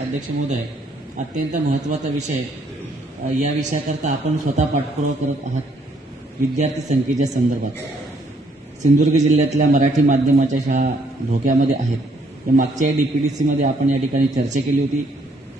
अध्यक्ष महोदय अत्यंत महत्त्वाचा विषय या विषयाकरता आपण स्वतः पाठपुरावा करत आहात. विद्यार्थी संख्येच्या संदर्भात. सिंधुदुर्ग जिल्ह्यातल्या मराठी माध्यमाच्या शाळा धोक्यामध्ये आहेत. या मागच्या डी पी डी सीमध्ये आपण या ठिकाणी चर्चा केली होती.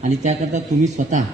आणि त्याकरता तुम्ही स्वतः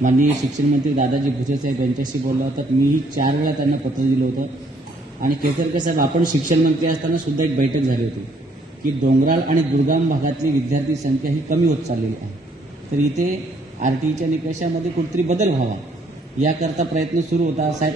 माननीय शिक्षण मंत्री दादाजी भुसे साहेब यांच्याशी बोलला होता. मीही चार वेळा त्यांना पत्र दिलं होतं. आणि केसरकर साहेब आपण शिक्षण मंत्री असताना सुद्धा एक बैठक झाली होती. की डोंगराळ आणि दुर्गम भागातली विद्यार्थी संख्या ही कमी होत चाललेली आहे. तर इथे आर टीच्या निकषामध्ये कुठतरी बदल व्हावा याकरता प्रयत्न सुरू होता. साहेब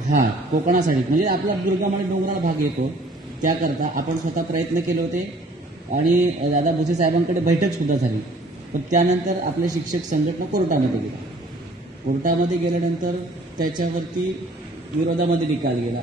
हा कोकणासाठी. म्हणजे आपला दुर्गम आणि डोंगराळ भाग येतो. त्याकरता आपण स्वतः प्रयत्न केले होते. आणि दादा भुसे साहेबांकडे बैठक सुद्धा झाली. पण त्यानंतर आपले शिक्षक संघटना कोर्टामध्ये गेला. कोर्टामध्ये गेल्यानंतर त्याच्यावरती विरोधामध्ये निकाल गेला.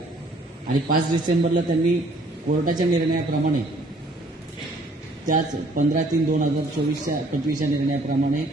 आणि पाच डिसेंबरला त्यांनी कोर्टाच्या निर्णयाप्रमाणे त्याच पंधरा तीन दोन हजार चोवीसच्या पंचवीसच्या निर्णयाप्रमाणे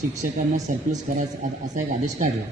शिक्षकांना सरप्लस करायचा असा एक आदेश काढला.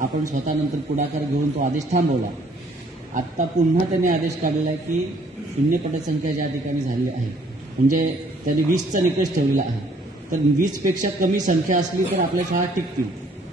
आपण स्वतः नंतर पुढाकार घेऊन तो आदेश थांबवला. आत्ता पुन्हा त्यांनी आदेश काढलेला आहे की शून्य पटसंख्या ज्या ठिकाणी झालेली आहे म्हणजे त्यांनी वीसचा निकष ठेवलेला आहे. तर वीसपेक्षा कमी संख्या असली तर आपल्या शाळा टिकतील.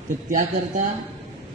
तर त्याकरता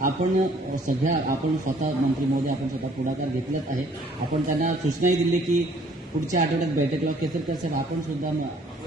आपण सगळ्या आपण स्वतः मंत्री महोदय आपण स्वतः पुढाकार घेतलाच आहे. आपण त्यांना सूचनाही दिली की पुढच्या आठवड्यात बैठक लावा केसरकर साहेब आपण सुद्धा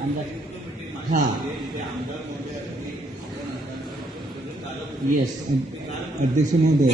आमदार हां. येस अध्यक्ष महोदय.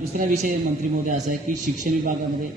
दुसरा विषय मंत्री महोदय असा आहे की शिक्षण विभागामध्ये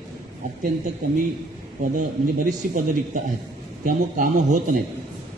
अत्यंत कमी पदं म्हणजे बरीचशी पदं रिक्त आहेत. त्यामुळं कामं होत नाहीत.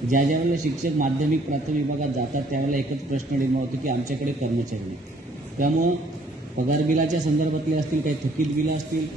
ज्या ज्या वेळेला शिक्षक माध्यमिक प्राथमिक विभागात जातात त्यावेळेला एकच प्रश्न निर्माण होतो की आमच्याकडे कर्मचारी नाही त्यामुळं पगार बिलाच्या संदर्भातले असतील काही थकीत बिलं असतील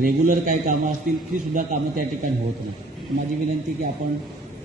रेग्युलर काही कामं असतील ती सुद्धा कामं त्या ठिकाणी होत नाही. माझी विनंती की आपण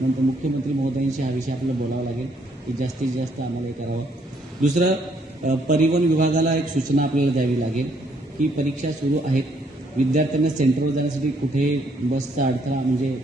नंतर मुख्यमंत्री महोदयांशी हा विषय आपल्याला बोलावा लागेल की जास्तीत जास्त आम्हाला हे करावं. दुसरं परिवहन विभागाला एक सूचना आपल्याला द्यावी लागेल की परीक्षा सुरू आहेत. विद्यार्थ्यांना सेंटरवर जाण्यासाठी कुठे बसचा अडथळा म्हणजे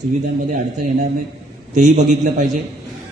सुविधांमध्ये अडथळा येणार नाही तेही बघितलं पाहिजे.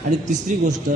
आणि तिसरी गोष्ट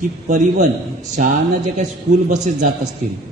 की परिवहन शाळांना जे काही स्कूल बसेस जात असतील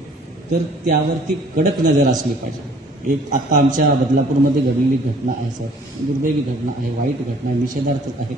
तर त्यावरती कडक नजर असली पाहिजे. एक आता आमच्या बदलापूरमध्ये घडलेली घटना आहे सर. दुर्दैवी घटना आहे वाईट घटना आहे निषेधार्थच आहे.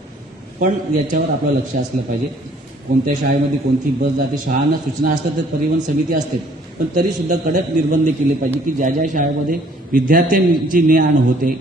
पण याच्यावर आपलं लक्ष असलं पाहिजे. कोणत्या शाळेमध्ये कोणती बस जाते शाळांना सूचना असतात तर परिवहन समिती असते. पण तरी सुद्धा कडक निर्बंध केले पाहिजे की ज्या ज्या शाळेमध्ये विद्यार्थ्यांची ने आण होते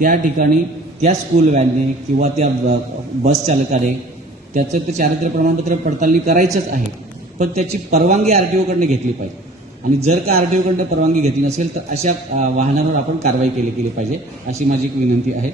त्या ठिकाणी त्या स्कूल व्हॅनने किंवा त्या ब- बस चालकाने त्याचं ते चारित्र्य प्रमाणपत्र पडताळणी करायचंच आहे. पण त्याची परवानगी आर टी ओकडनं घेतली पाहिजे. आणि जर का आर टी ओकडनं परवानगी घेतली नसेल तर अशा वाहनावर वाहनांवर आपण कारवाई केली गेली पाहिजे अशी माझी एक विनंती आहे.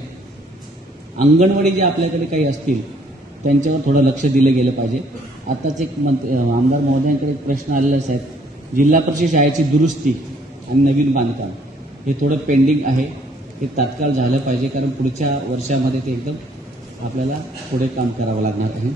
अंगणवाडी जे आपल्याकडे काही असतील त्यांच्यावर थोडं लक्ष दिलं गेलं पाहिजे. आत्ताच एक मंत्री आमदार महोदयांकडे एक प्रश्न आलेला आहे साहेब. जिल्हा परिषद शाळेची दुरुस्ती आणि नवीन बांधकाम हे थोडं पेंडिंग आहे. हे तात्काळ झालं पाहिजे कारण पुढच्या वर्षामध्ये ते एकदम आपल्याला पुढे काम करावं लागणार आहे.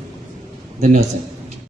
धन्यवाद साहेब